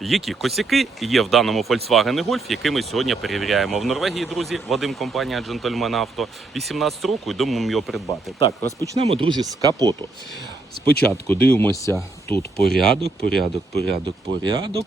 Які косяки є в даному Volkswagen Golf, який ми сьогодні перевіряємо в Норвегії, друзі. Вадим, компанія Gentleman Auto. 18 року і думаємо його придбати. Так, розпочнемо, друзі, з капоту. Спочатку дивимося тут порядок, порядок, порядок, порядок.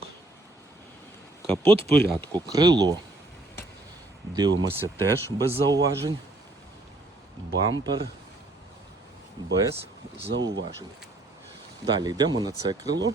Капот в порядку, крило. Дивимося теж без зауважень. Бампер без зауважень. Далі йдемо на це крило.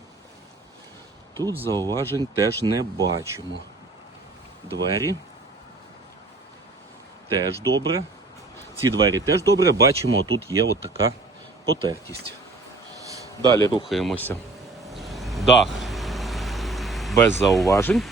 Тут зауважень теж не бачимо. Двері. Теж добре. Ці двері теж добре. Бачимо, тут є от така потертість. Далі рухаємося. Дах без зауважень.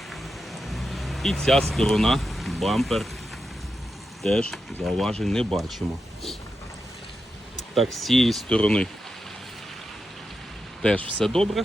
І ця сторона бампер теж зауважень не бачимо. Так, з цієї сторони теж все добре.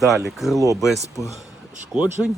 Далі крило без пошкоджень.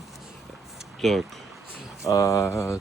Так.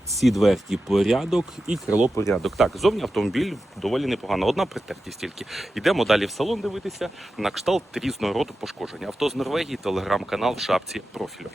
Ці дверки порядок і крило порядок. Так, зовні автомобіль доволі непогано. Одна притертість тільки. Йдемо далі в салон дивитися на кшталт різного роду пошкоджень. Авто з Норвегії, телеграм-канал в шапці профілю.